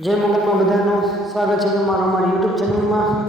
જય મંગલમાં બધાનું સ્વાગત છે તમારું અમારી યુટ્યુબ ચેનલમાં.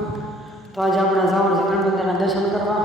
તો આજે આપણે જવાનું છે દર્શન કરવા.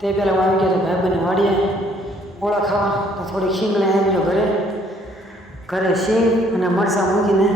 તે પહેલાં આવી ગયા ભાઈ ભાઈબંધની વાડીએ. ઓળા ખાવા. તો થોડી શીંગ લઈ આવી ઘરે. ઘરે શીંગ અને મરચાં મૂકીને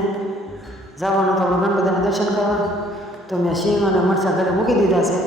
જવાનું તો ગણપતિના દર્શન કરવા. તો મેં શીંગ અને મરચાં ઘરે મૂકી દીધા છે.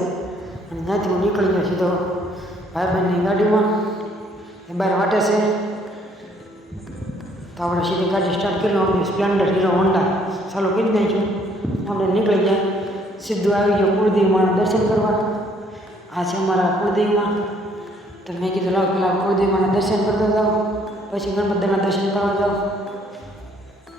અને ત્યાંથી હું નીકળી ગયો સીધો ભાઈબંધની ગાડીમાં. એ બહાર વાટે છે. તો આપણે સીધી ગાડી સ્ટાર્ટ કરી આપણી સ્પ્લેન્ડર હીરો હોન્ડા ચાલુ કરી નાખ્યું આપણે નીકળી ગયા. સીધું આવી ગયો કુળદેવીમાં દર્શન કરવા. આ છે અમારા કુળદેવીમાં. તો મેં કીધું, લાવ પેલા કુળદેવીમાં દર્શન કરતા જાઓ. પછી ગણપતિના દર્શન કરવા જાઓ.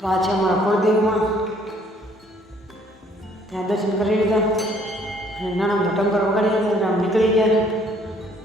તો આ છે અમારા કુળદેવીમાં. ત્યાં દર્શન કરી લીધા. અને નાના મોટા ટંકર વગાડી લીધા, એટલે આમ નીકળી ગયા.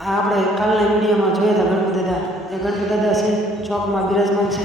આ આપણે કાલના વિડીયોમાં જોયા હતા ગણપતિ દાદા. એ ગણપતિ દાદા છે, ચોકમાં બિરાજમાન છે.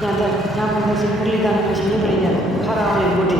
ત્યાં ત્યાં પણ દર્શન કરી લીધા પછી નીકળી ગયા. ખારાવાળી મોટી.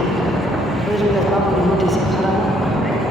બજરંગદાસ બાપુની મોટી છે, ખારા.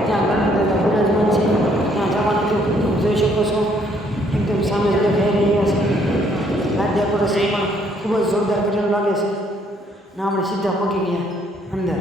ત્યાં ગણપતિ દાદા બિરાજમાન છે. ત્યાં જવાનું તો જોઈ શકો છો. એકદમ સામે દેખાઈ રહ્યા છે. રાત ડેકોરેશન પણ ખૂબ જ જોરદાર કરેલું લાગે છે. ને આપણે સીધા પકી ગયા અંદર.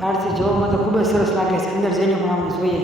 બહારથી જોવામાં તો ખૂબ જ સરસ લાગે છે. અંદર જઈને પણ આપણે જોઈએ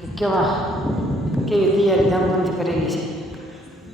કે કેવા કેવી તૈયારી ધામધૂમથી કરેલી છે.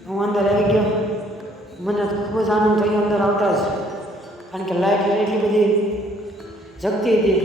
હું અંદર આવી ગયો. મને ખૂબ જ આનંદ થયો, અંદર આવતા જ. કારણ કે લાઈટ એટલી બધી જગતી હતી.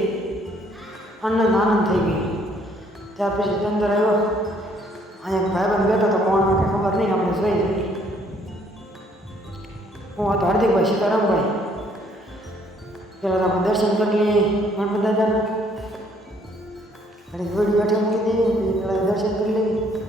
આનંદ આનંદ થઈ ગયો. ત્યાર પછી અંદર આવ્યો. અહીંયા ભાઈબંધ બેઠો તો કોણ કે ખબર નહીં, આપણે જોઈ હું હતો હાર્દિકભાઈ સીતારામભાઈ. પેલા તો આપણે દર્શન કરી લઈએ, ગણપત દાદાના. અને બેઠી મૂકી દઈએ પેલા દર્શન કરી લઈએ.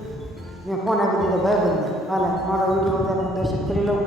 ફોન આપી દીધો ભાઈ બંધ હાલે, મારો વીડિયો બધાને દર્શન કરી લઉં.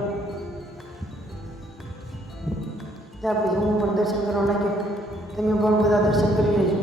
ત્યાર પછી હું પણ દર્શન કરવા લાગ્યો. તમે પણ બધા દર્શન કરી લેજો.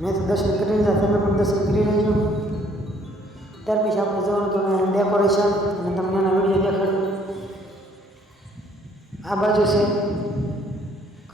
મેં તો દર્શન કરી લીધા, તમે પણ દર્શન કરી લેજો. ત્યાર પછી આપણે જવાનું તો ડેકોરેશન અને તમને આ બાજુ છે.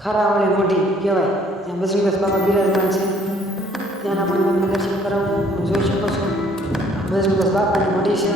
ખરાવાળી મોઢી કહેવાય. ત્યાં બજરંગદાસ બાબા બિરાજમાન છે. ત્યાંના પણ તમને દર્શન કરાવું. હું જોઈ શકો છો. બજરંગદાસ બાપાની મોઢી છે.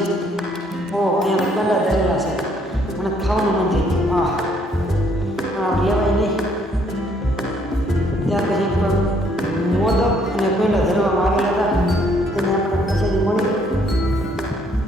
ઓ, અહીંયા કંડા ધરેલા છે. મને ખાવાનું ગયું. હા હા લેવાય નહીં. ત્યાર પછી પણ મોદક અને પેંડા ધરવામાં આવેલા હતા. તેને આપણે પછી મળી.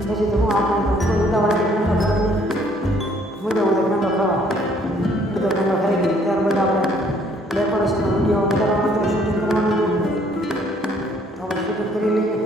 પછી તો હું આપણે ઉતાવળા પેંડા ખાવાની. મોટા આવે ખાવા. બધો પેંડો ખાઈ ગઈ ત્યારબાદ આપણે ડેકોરેશનનો વીડિયો ઉતારવા માટે શૂટિંગ કરવાનું. આપણે શૂટિંગ કરી લઈએ.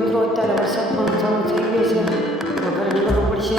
મિત્રો, અત્યારે વરસાદ પણ ચાલુ થઈ ગયો છે. તો ઘરે નીકળવું પડશે.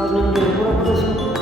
આજનો વીડિયો પૂરો કરું